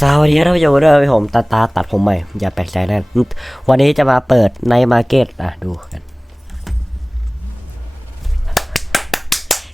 สวัสดีครับท่านผู้ชมด้วยผมตาตาตัดผมใหม่ อย่าแปลกใจนะวันนี้จะมาเปิดในมาร์เก็ตอะดูกัน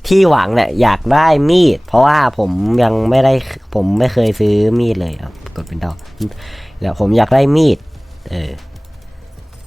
ที่หวังเนี่ยอยากได้มีด เพราะว่าผมยังไม่ได้ผมไม่เคยซื้อมีดเลยอะกดเป็นดอกเดี๋ยวผมอยากได้มีด เออ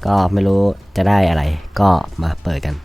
ก็ไม่รู้จะได้อะไร ก็มาเปิดกัน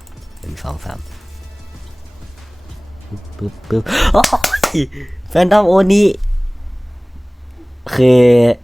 หนึ่งสองสามปึ๊บปึ๊บโอ้ยแฟนตอมโอนี่ คือ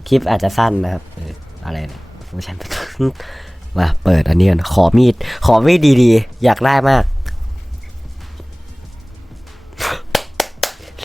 คลิปอาจจะสั้นนะครับเอออะไรเนี่ยโมชันมาเปิดอันนี้กันขอมีด ขอมีดดีๆ อยากได้มาก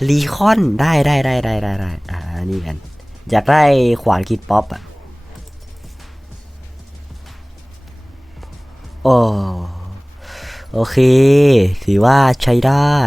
รีคอนได้ได้ได้ได้ได้ได้อ่านี่กัน อยากได้ขวานคิดป๊อปอะ โอ้โอเค ถือว่าใช้ได้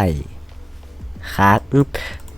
ครับ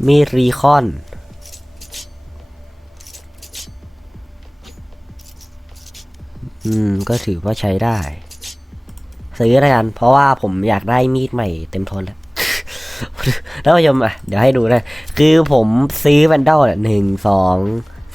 มีดรีคอน อืม ก็ถือว่าใช้ได้ซื้อแล้วกัน เพราะว่าผมอยากได้มีดใหม่เต็มทนแล้วท่านผู้ชมอะ เดี๋ยวให้ดูนะ คือผมซื้อแวนดอลเนี่ยหนึ่งสอง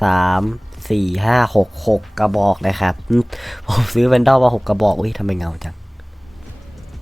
สามสี่ห้าหกหกกระบอกนะครับ ผมซื้อแวนดอลมาหกกระบอกอุ้ยทำไมเงาจัง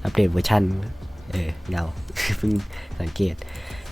อัปเดตเวอร์ชันเออเงาเพิ่งสังเกต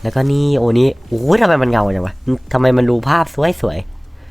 แล้วก็นี่โอ้นี้โอ้ยทำไมมันเงาจังวะทำไมมันดูภาพสวยสวย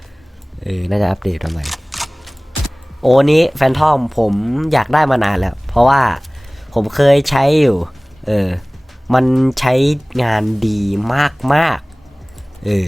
ๆเออ น่าจะอัปเดตทำไม โอ้นี้แฟนทอมผมอยากได้มานานแล้ว เพราะว่าผมเคยใช้อยู่ เออ มันใช้งานดีมากมากเออ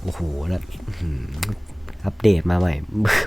โอ้โหแล้วอื้อหืออัปเดตมาใหม่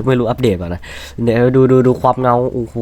ไม่รู้อัปเดตป่ะนะ เดี๋ยวดูดูดูความเงา โอ้โห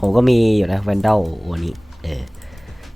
ผมก็มีอยู่นะแวนดลโอนี้เออ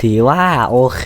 ถือว่าโอเค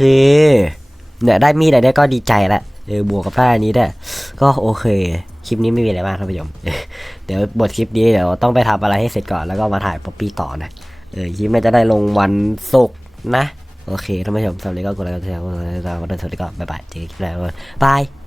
เนี่ยได้มีดอะไรได้ก็ดีใจแล้ว เออบวกกับท่าอันนี้ได้วยก็โอเค คลิปนี้ไม่มีอะไรมากท่านผู้ชมเดี๋ยวบทคลิปนี้เดี๋ยวต้องไปทำอะไรให้เสร็จก่อนแล้วก็มาถ่ายป๊อปปี้ต่อนะเออคลิปน่าจะได้ลงวันศุกร์นะ โอเคท่านผู้ชมสำหรับวันนี้ก็กดไลค์กดแชร์กดติดตามกดติดตามสวัสดีก่อนบ๊ายบายเจอกันคลิปหน้าบาย